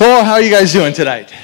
Oh, how are you guys doing tonight?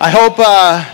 I hope, uh,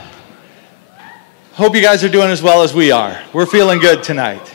hope you guys are doing as well as we are. We're feeling good tonight.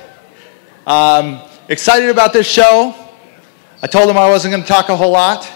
Um, excited about this show. I told them I wasn't going to talk a whole lot.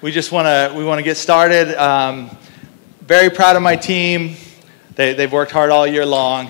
We just want to we want to get started. Um, very proud of my team. They, they've worked hard all year long,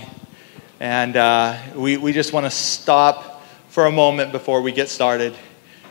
and uh, we we just want to stop for a moment before we get started,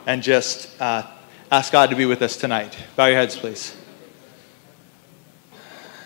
and just uh, ask God to be with us tonight. Bow your heads, please.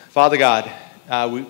Father God, uh, we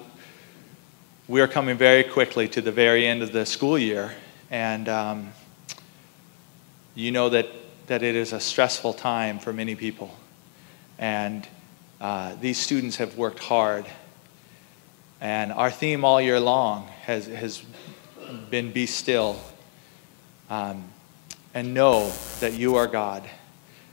we are coming very quickly to the very end of the school year, and um, you know that that it is a stressful time for many people. And uh, these students have worked hard. And our theme all year long has, has been be still um, and know that you are God.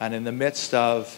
And in the midst of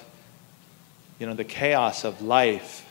you know, the chaos of life,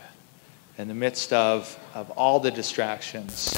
in the midst of, of all the distractions,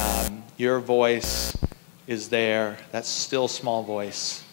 um, your voice is there, that still small voice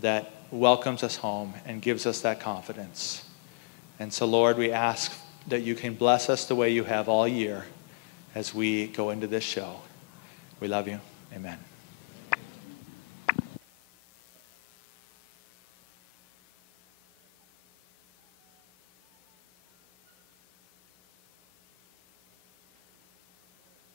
that welcomes us home and gives us that confidence. And so, Lord, we ask that you can bless us the way you have all year as we go into this show. We love you. Amen.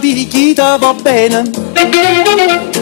Te va bene?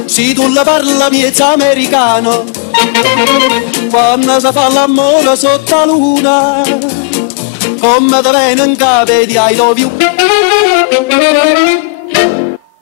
Se tu la parla miezza americano, quando si fa l'amore sotto la luna, come te viene in capo di I love you.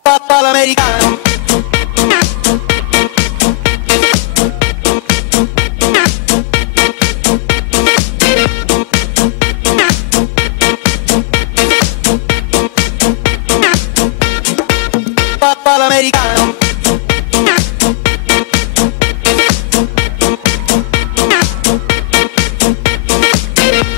Papà l'americano.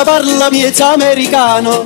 quando parla miez americano,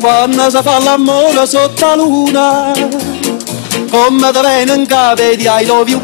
quando si fa l'amore sotto la luna, come da venga vedi I love you.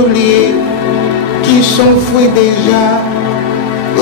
S'oublier qui s'enfuit déjà.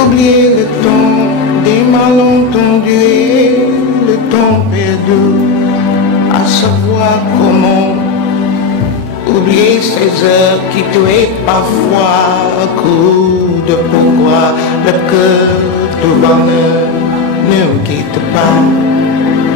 Oublier le temps des malentendus et le temps perdu, à savoir comment oublier ces heures qui tuaient parfois un coup de pourquoi le cœur de bonheur ne me quitte pas,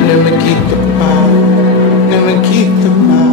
ne me quitte pas, ne me quitte pas,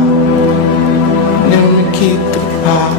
ne me quitte pas.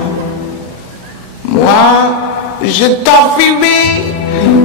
Je t'enfuirai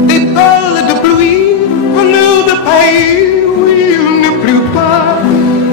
des balles de pluie venues de pays où il ne pleut pas.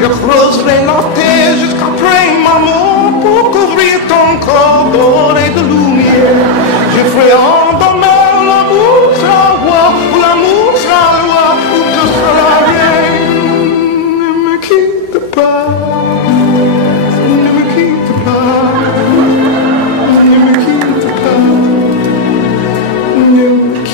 Je creuserai la terre jusqu'après ma mort pour couvrir ton corps doré de lumière. Je ferai en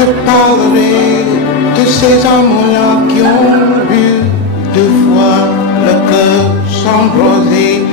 te parlerai de ces amants-là qui ont vu deux fois le cœur s'embraser.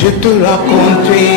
Je te raconterai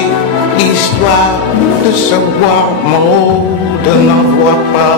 l'histoire de ce bois mort, de n'avoir pas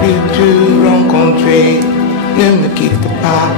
pu te rencontrer. Ne me quitte pas,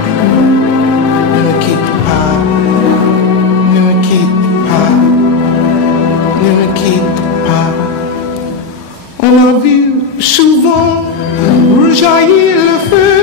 rejaillir le feu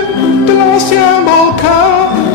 de l'ancien volcan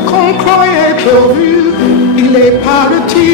qu'on croyait perdu. Il est parti,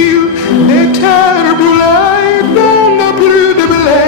les terres brûlées donnent plus de blé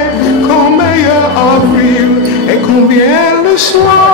qu'en meilleur avril. Et combien le soir,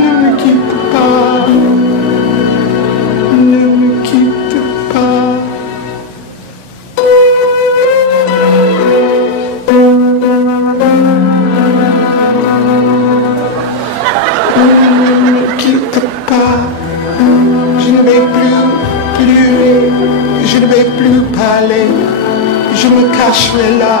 cacherai là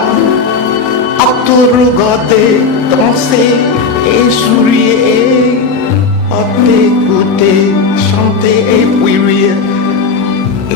à te regarder danser et sourire, à t'écouter chanter et puis rire.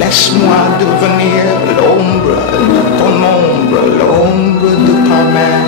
Laisse-moi devenir l'ombre de ton ombre, l'ombre de ta main,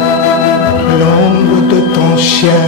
l'ombre de ton chien.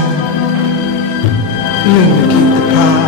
Ne me quitte pas,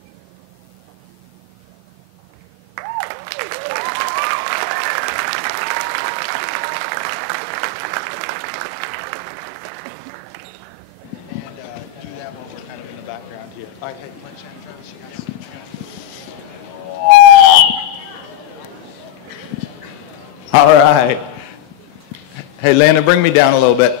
Hey, Landon, bring me down a little bit.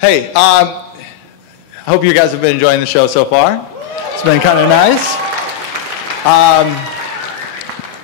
Hey, um, I hope you guys have been enjoying the show so far. It's been kind of nice. Um,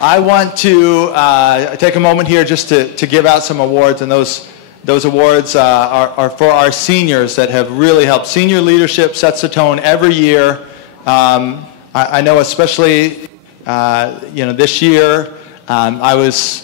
I want to uh, take a moment here just to, to give out some awards, and those, those awards uh, are, are for our seniors that have really helped. Senior leadership sets the tone every year. Um, I, I know especially, uh, you know, this year, um, I was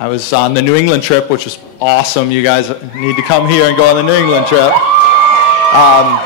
I was on the New England trip, which was awesome. You guys need to come here and go on the New England trip. Um,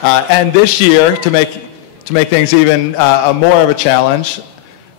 uh, and this year, to make to make things even uh, more of a challenge,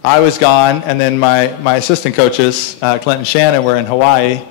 I was gone, and then my my assistant coaches, uh, Clinton Shannon, were in Hawaii,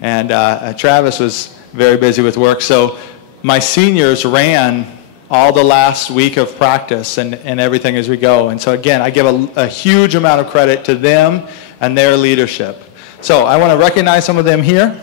and uh, Travis was very busy with work. So my seniors ran all the last week of practice and, and everything as we go. And so again, I give a, a huge amount of credit to them and their leadership. So I want to recognize some of them here.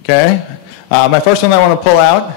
Okay. Uh, my first one I want to pull out,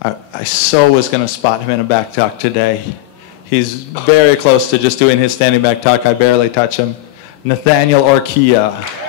I, I so was going to spot him in a back tuck today. He's very close to just doing his standing back tuck. I barely touch him. Nathaniel Orkia.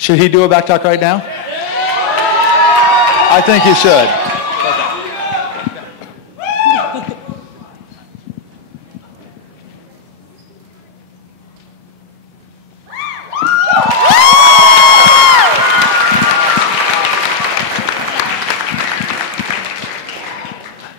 Should he do a back tuck right now? I think he should.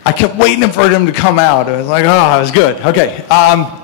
I kept waiting for him to come out. I was like, oh, it was good. Okay. Um,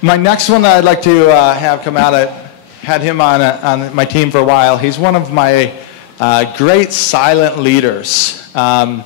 my next one that I'd like to uh, have come out, I had him on, a, on my team for a while. He's one of my uh, great silent leaders. Um,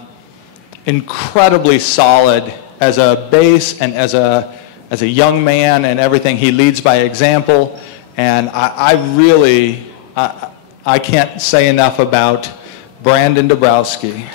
incredibly solid as a base and as a, as a young man and everything. He leads by example. And I, I really, I, I can't say enough about Brandon Dabrowski.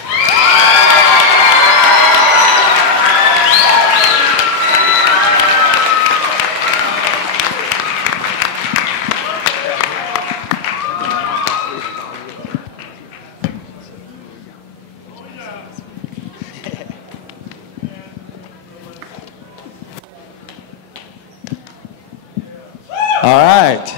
All right.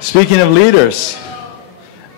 Speaking of leaders,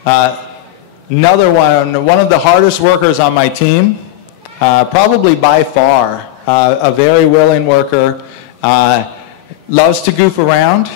uh, another one, one of the hardest workers on my team, uh, probably by far, uh, a very willing worker, uh, loves to goof around,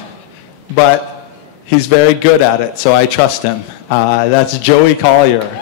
but he's very good at it, so I trust him. Uh, that's Joey Collier.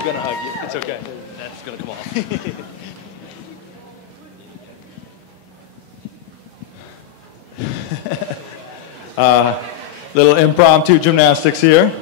I'm gonna hug you. It's okay. That's gonna come off. uh, little impromptu gymnastics here.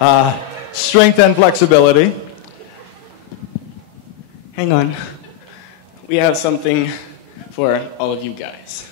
Uh, strength and flexibility. Hang on. We have something for all of you guys.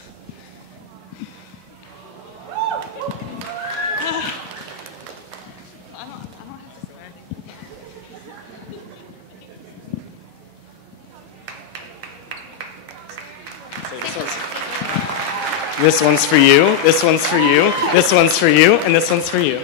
This one's for you, this one's for you, this one's for you, and this one's for you.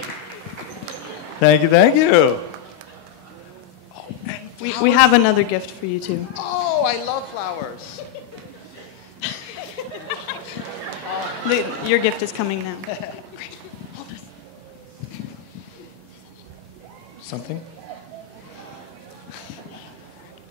Thank you, thank you. We, we have another gift for you too. Oh, I love flowers. The, your gift is coming now. Something?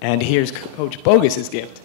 And here's Coach Bogus's gift.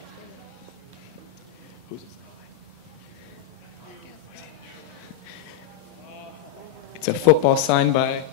It's a football signed by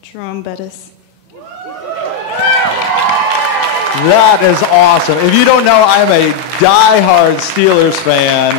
Jerome Bettis. That is awesome. If you don't know, I'm a die-hard Steelers fan.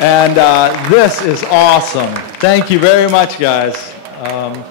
And uh, this is awesome. Thank you very much, guys. Um,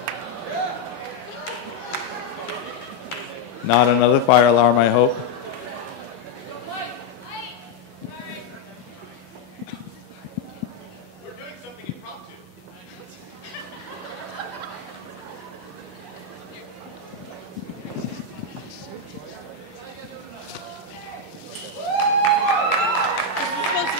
not another fire alarm, I hope.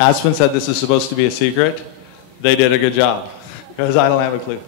Aspen said this is supposed to be a secret. They did a good job because I don't have a clue.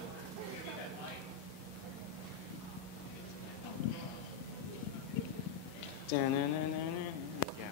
Yeah.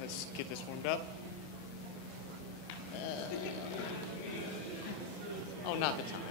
Let's get this warmed up. Oh, not the time.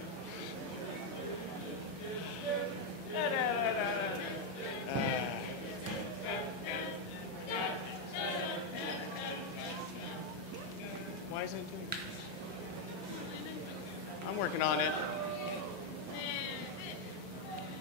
Uh, why isn't it doing? I'm working on it.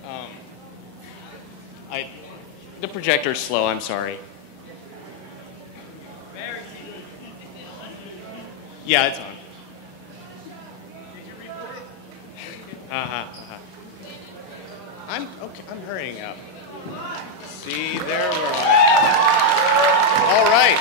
Um, I. The projector's slow. I'm sorry. Yeah, it's on. Uh-huh, uh-huh. I'm okay. I'm hurrying up. See, there we're at. All right.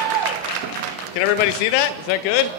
Can everybody see that? Is that good?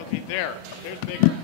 Okay, there. There's bigger. No!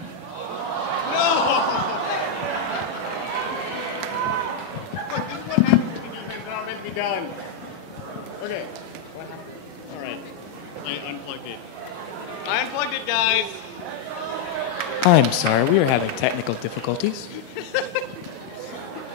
Look, this is what happens when you things that aren't meant to be done. Okay. All right. I unplugged it. I unplugged it, guys. I'm sorry, we are having technical difficulties.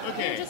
Okay.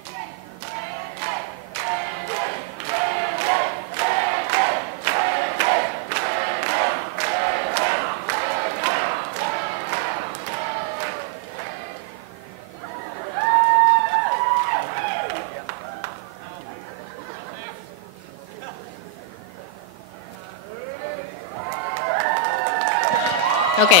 Okay.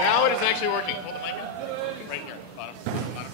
Now it is actually working. Hold the mic in. Right here. Bottom. Bottom.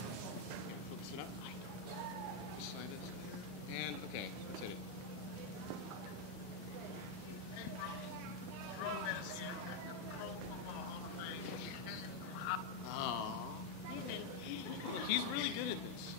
Focus it up. Slide it. And okay, that's it. Oh. Look, he's really good at this.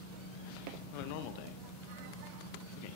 On a normal day. Okay.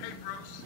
Hey Bruce,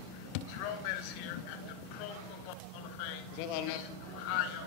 Jerome Bettis here at the Pro Football Hall of Fame Is that loud enough? in Ohio.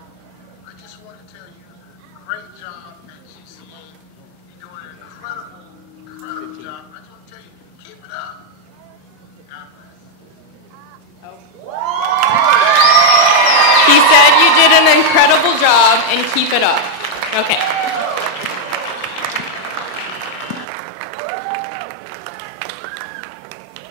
I just want to tell you, great job at GCA. You're doing an incredible, incredible job. I just want to tell you, keep it up. God bless. He said you did an incredible job and keep it up. Okay.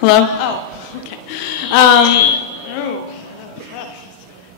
Hello? Oh, okay. Um,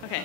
okay.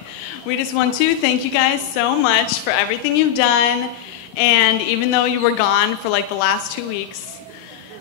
We just want to thank you guys so much for everything you've done. And even though you were gone for like the last two weeks,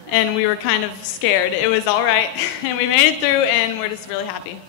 and we were kind of scared, it was all right. And we made it through, and we're just really happy.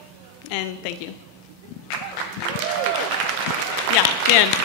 And thank you. Yeah, the end.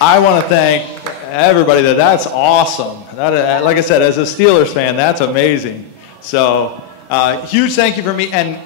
I want to thank everybody. That that's awesome. That, like I said, as a Steelers fan, that's amazing. So, uh, huge thank you for me. And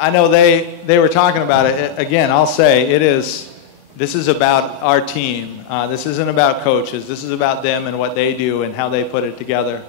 I, know they they were talking about it again. I'll say it is. This is about our team. Uh, this isn't about coaches. This is about them and what they do and how they put it together.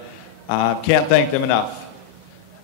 Uh, can't thank them enough.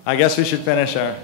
I guess we should finish our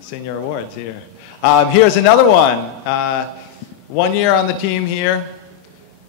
senior awards here. Um, here's another one. Uh, one year on the team here.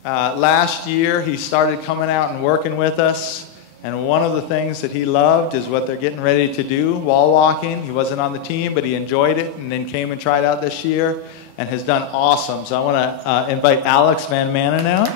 Uh, last year, he started coming out and working with us. And one of the things that he loved is what they're getting ready to do wall walking. He wasn't on the team, but he enjoyed it and then came and tried out this year and has done awesome. So I want to uh, invite Alex Van Manen out.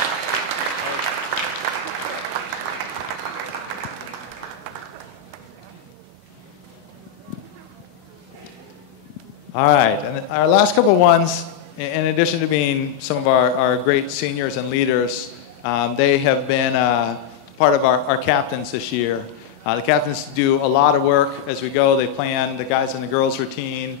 All right, and our last couple ones in addition to being some of our, our great seniors and leaders, um, they have been uh, part of our, our captains this year. Uh, the captains do a lot of work as we go. They plan the guys and the girls routine.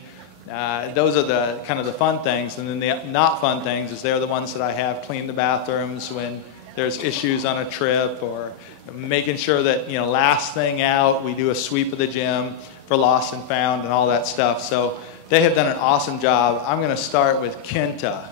Uh, those are the kind of the fun things, and then the not fun things is they're the ones that I have clean the bathrooms when there's issues on a trip, or making sure that you know last thing out we do a sweep of the gym for lost and found and all that stuff. So they have done an awesome job. I'm going to start with Kenta.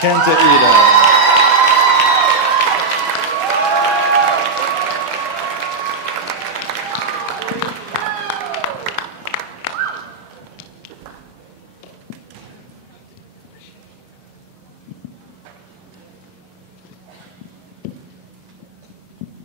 Kenta Ito.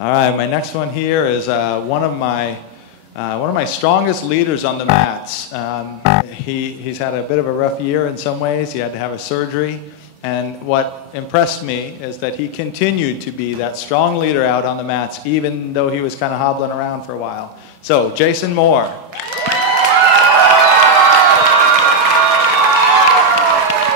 All right, my next one here is uh, one of my uh, one of my strongest leaders on the mats. Um, he, he's had a bit of a rough year in some ways. He had to have a surgery. And what impressed me is that he continued to be that strong leader out on the mats, even though he was kind of hobbling around for a while. So, Jason Moore.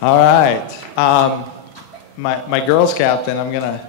All right. Um, my, my girls captain, I'm going to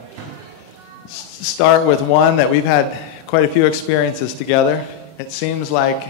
start with one that we've had quite a few experiences together. It seems like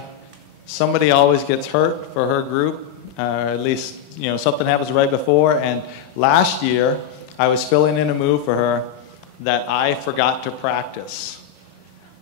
somebody always gets hurt for her group, uh, at least, you know, something happens right before. And last year, I was filling in a move for her that I forgot to practice.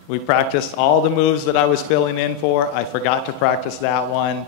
We practiced all the moves that I was filling in for. I forgot to practice that one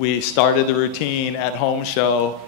we started the routine at home show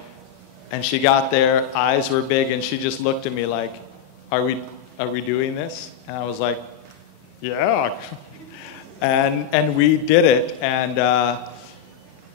and she got there eyes were big and she just looked at me like are we are we doing this? And i was like yeah. And and we did it and uh,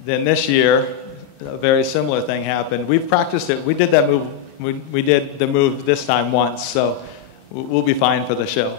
then this year a very similar thing happened. We've practiced it. We did that move we, we did the move this time once so we'll be fine for the show.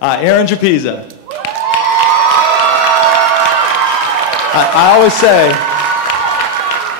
Uh, Erin Japiza. I, I always say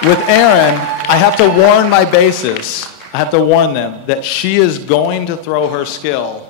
with Erin, I have to warn my bases. I have to warn them that she is going to throw her skill.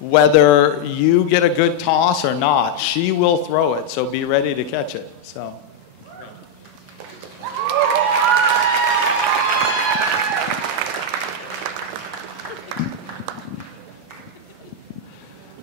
Whether you get a good toss or not, she will throw it. So be ready to catch it. So.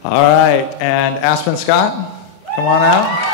All right, and Aspen Scott, come on out.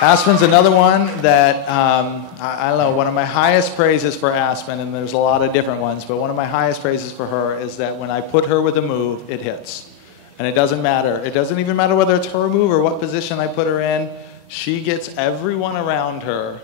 Aspen's another one that um, I, I, don't know. One of my highest praises for Aspen, and there's a lot of different ones, but one of my highest praises for her is that when I put her with a move, it hits, and it doesn't matter. It doesn't even matter whether it's her move or what position I put her in. She gets everyone around her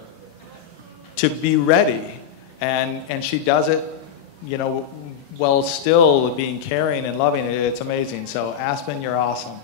to be ready, and and she does it, you know, while still being caring and loving. It's amazing. So Aspen, you're awesome.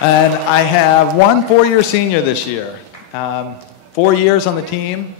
And I have one four year senior this year. Um, four years on the team.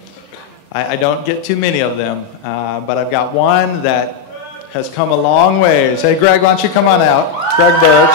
I, I, don't get too many of them, uh, but I've got one that has come a long ways. Hey, Greg, why don't you come on out? Greg Birch.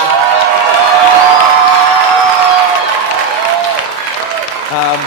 Um,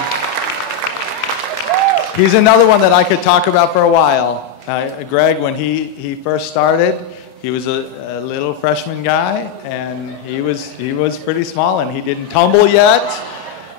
he's another one that I could talk about for a while. Uh, Greg, when he, he first started, he was a, a, little freshman guy, and he was he was pretty small, and he didn't tumble yet,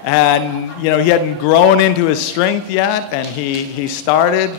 and you know he hadn't grown into his strength yet, and he he started,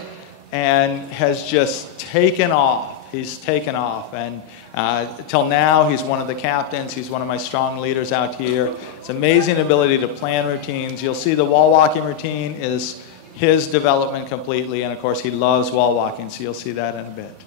and has just taken off. He's taken off, and uh, till now he's one of the captains. He's one of my strong leaders out here. It's amazing ability to plan routines. You'll see the wall walking routine is his development completely, and of course he loves wall walking, so you'll see that in a bit.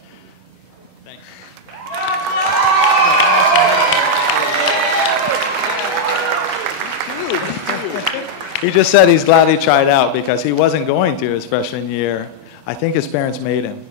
He just said he's glad he tried out because he wasn't going to his freshman year. I think his parents made him,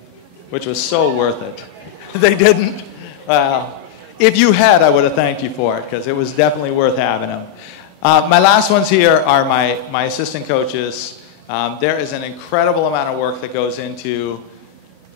which was so worth it. they didn't? Well, if you had, I would have thanked you for it because it was definitely worth having him. Uh, my last ones here are my, my assistant coaches. Um, there is an incredible amount of work that goes into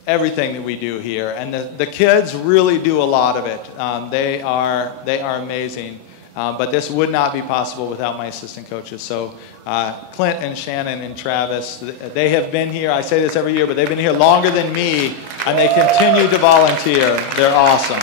everything that we do here, and the, the kids really do a lot of it. Um, they are they are amazing. Um, but this would not be possible without my assistant coaches. So, uh, Clint and Shannon and Travis, they have been here. I say this every year, but they've been here longer than me, and they continue to volunteer. They're awesome.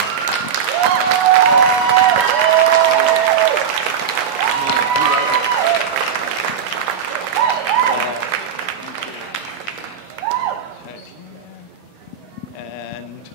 And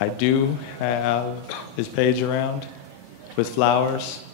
I do have his page around with flowers.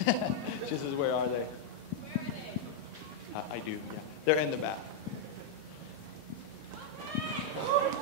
she says, Where are they? Uh, I do, yeah. They're in the back.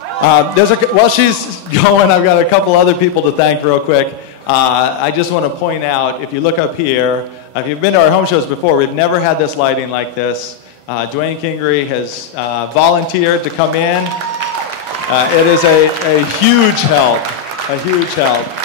Uh, there's a, while she's going, I've got a couple other people to thank real quick. Uh, I just want to point out if you look up here, if you've been to our home shows before, we've never had this lighting like this. Uh, Dwayne Kingery has uh, volunteered to come in. Uh, it is a, a huge help, a huge help.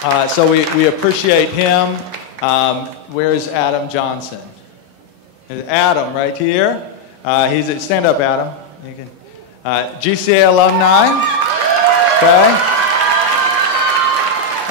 Uh, so we, we appreciate him. Um, where's Adam Johnson? Adam, right here. Uh, he's stand up, Adam. You can. Uh, GCA alumni. Okay.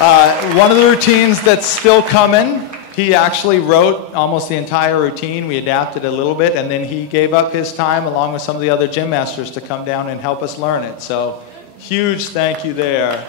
Uh, one of the routines that's still coming. He actually wrote almost the entire routine. We adapted a little bit, and then he gave up his time along with some of the other gym masters to come down and help us learn it. So, huge thank you there.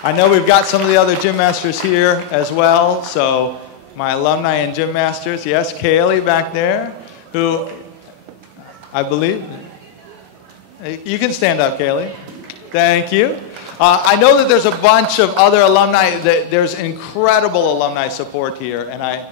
I know we've got some of the other gym masters here as well. So, my alumni and gym masters, yes, Kaylee back there, who I believe. You can stand up, Kaylee. Thank you. Uh, I know that there's a bunch of other alumni. That there's incredible alumni support here, and I,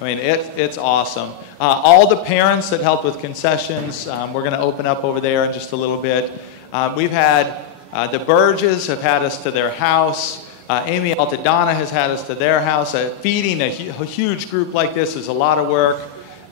I mean, it, it's awesome. Uh, all the parents that helped with concessions, um, we're going to open up over there in just a little bit. Uh, we've had uh, the Burges have had us to their house. Uh, Amy Altadonna has had us to their house. Uh, feeding a, hu- a, huge group like this is a lot of work.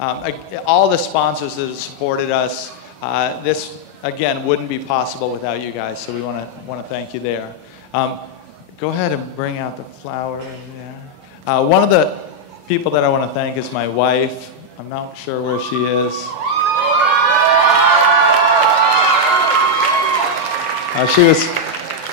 Um, all the sponsors that have supported us, this again, wouldn't be possible without you guys. So we want to want to thank you there. Um, go ahead and bring out the flower. Uh, one of the people that I want to thank is my wife. I'm not sure where she is. Uh, she was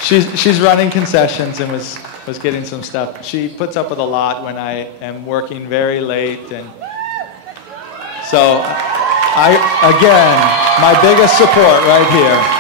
she's she's running concessions and was was getting some stuff. She puts up with a lot when I am working very late and so. I, again, my biggest support right here.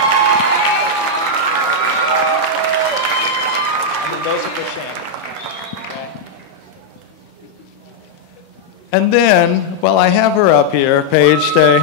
And then, well, I have her up here, Paige Day.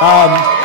Um,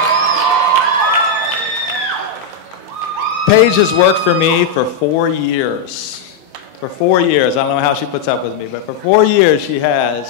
Paige has worked for me for four years. For four years. I don't know how she puts up with me, but for four years she has.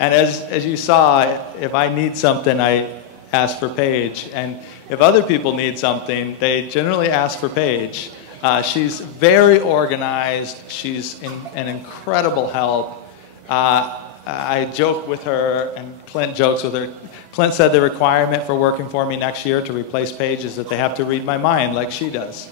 And as, as you saw, if I need something, I ask for Paige. And if other people need something, they generally ask for Paige. Uh, she's very organized. She's in, an incredible help. Uh, I joke with her, and Clint jokes with her. Clint said the requirement for working for me next year to replace Paige is that they have to read my mind like she does.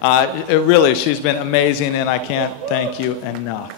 Uh, it really, she's been amazing, and I can't thank you enough.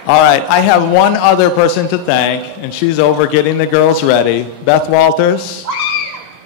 All right, I have one other person to thank, and she's over getting the girls ready. Beth Walters.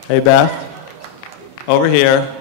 Hey, Beth. Over here.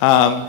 Um,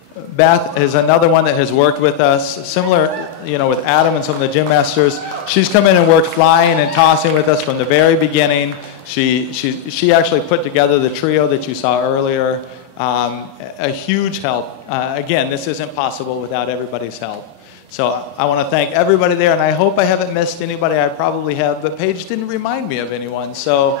Beth is another one that has worked with us, similar, you know, with Adam and some of the gym masters. She's come in and worked flying and tossing with us from the very beginning. She, she, she actually put together the trio that you saw earlier. Um, a huge help. Uh, again, this isn't possible without everybody's help. So I want to thank everybody there, and I hope I haven't missed anybody. I probably have, but Paige didn't remind me of anyone, so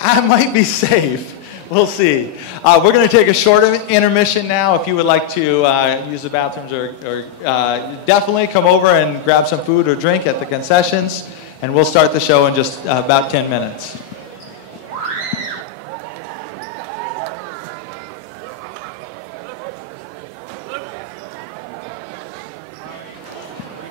I might be safe. We'll see. Uh, we're going to take a short intermission now. If you would like to uh, use the bathrooms, or, or uh, definitely come over and grab some food or drink at the concessions, and we'll start the show in just uh, about 10 minutes.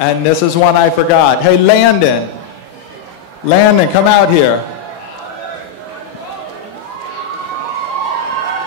And this is one I forgot. Hey, Landon. Landon, come out here.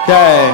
Okay.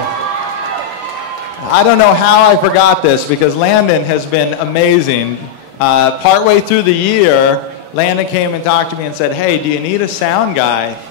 I don't know how I forgot this because Landon has been amazing. Uh, partway through the year, Landon came and talked to me and said, Hey, do you need a sound guy?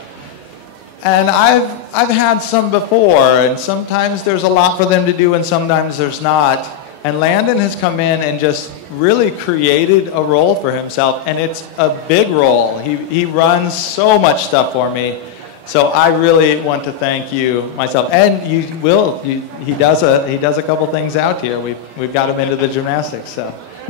And I've, I've had some before, and sometimes there's a lot for them to do, and sometimes there's not. And Landon has come in and just really created a role for himself, and it's a big role. He, he runs so much stuff for me. So I really want to thank you myself, and you will. You, he does a he does a couple things out here. We've we've got him into the gymnastics. So.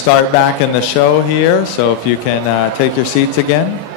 start back in the show here, so if you can uh, take your seats again.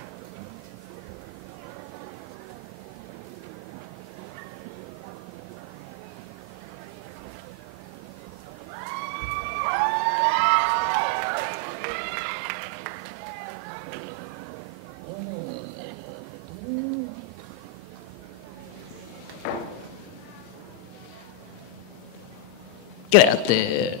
Get out there.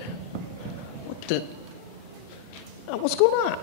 What the? Uh, what's going on?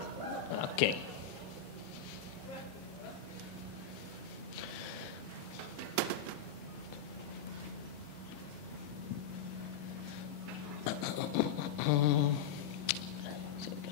Okay.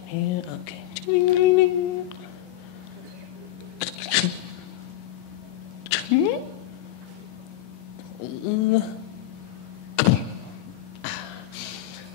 Here, okay.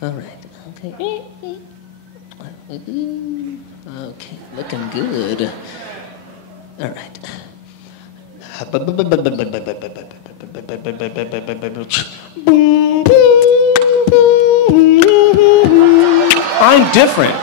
All right. Okay. Okay, looking good. All right. I'm different.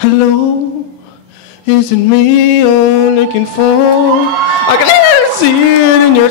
Hello, is it me you're looking for? I can see it in your.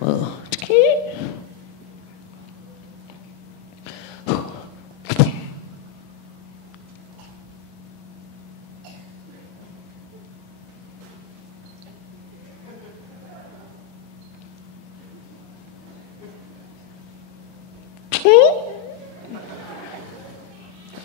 Well,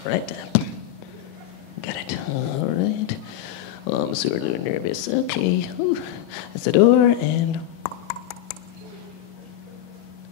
Right. Got it. All right. Well, I'm sort nervous. Okay. Ooh. That's the door, and.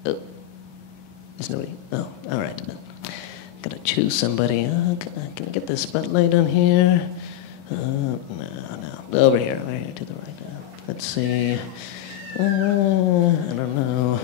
Oh. There's nobody. Oh, all right. Gotta choose somebody. Uh, can, I, get the spotlight on here? Uh, no, no. Over here, over here to the right. Uh, let's see. Uh, I don't know.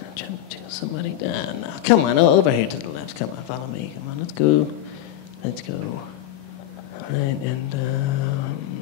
I'm trying to choose somebody. Uh, no, come on, over here to the left. Come on, follow me. Come on, let's go. Let's go. All right, and um,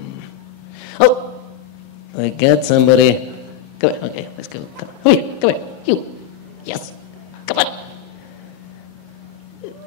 I got somebody. Come on, okay, let's go. Come on, come here, come here. You, yes, come on.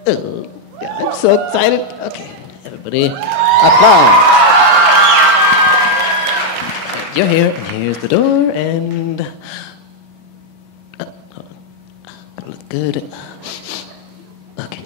Oh, I'm so excited. Okay, everybody, applause. You're here, and here's the door, and uh, on. Gotta look good. Okay.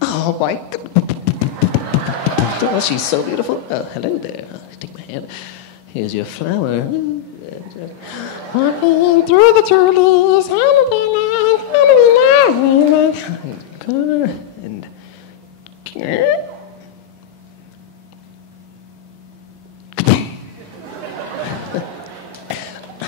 Oh my God. Oh, she's so beautiful. Oh, hello there. Oh, take my hand. Here's your flower. Walking through the trees. And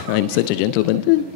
I'm such a gentleman.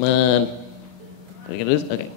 Come on. Can we get this? Okay.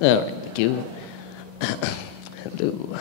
All right, thank you. Hello.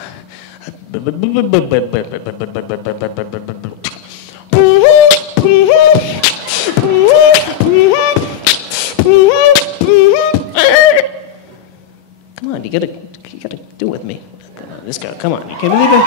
Come on, you gotta, you gotta do it with me. Come on, this guy, come on. You can't believe it?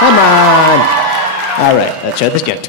Come on. All right, let's try this again.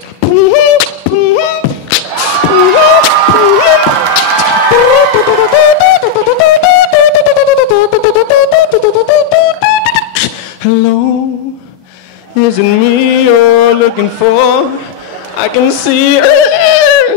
Is it me you're looking for? I can see it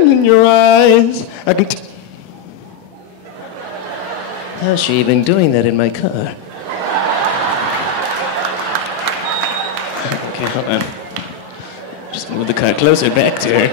in your eyes. I can. T- How's she even doing that in my car? Okay, hold on. Just move the car closer back to her.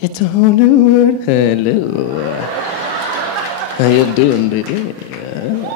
It's a whole new world. Hello. How you doing today?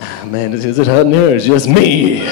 Ah, man, is it hot in here? It's just me.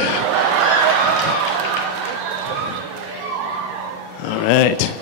All right.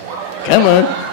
Come on.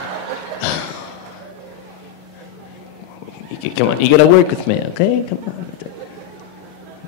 Come on, you gotta work with me, okay? Come on.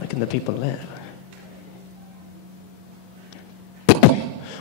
Making the people laugh.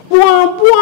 Womp, womp,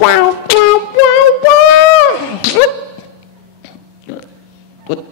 Wow, wow, wow, wow. What?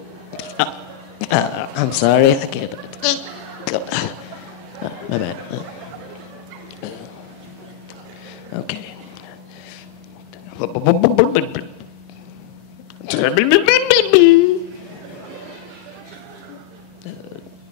Uh, uh, I'm sorry, I can't. Uh, my bad. Okay.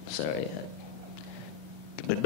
Sorry. Hey,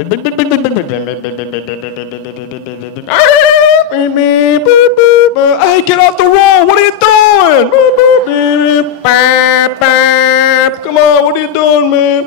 get off the road! What are you doing? Come on, what are you doing, man?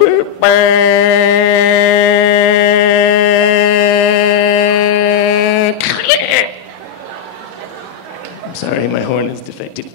I'm sorry, my horn is defective.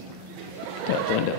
Top window.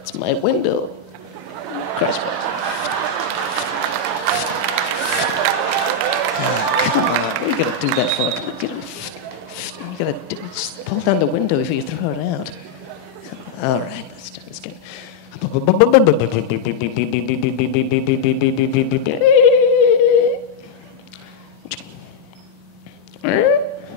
It's my window. Crossbox. Do that for? You gotta, you gotta do, pull down the window before you throw it out. All right, let's try this again.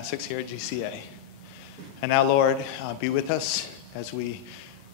gymnastics here at GCA. And now, Lord, uh, be with us as we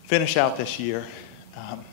finish out this year um,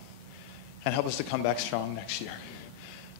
and help us to come back strong next year.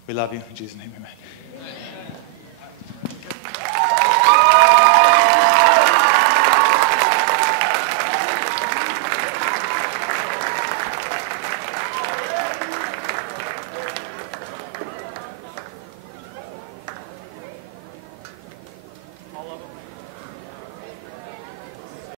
We love you. In Jesus' name, amen.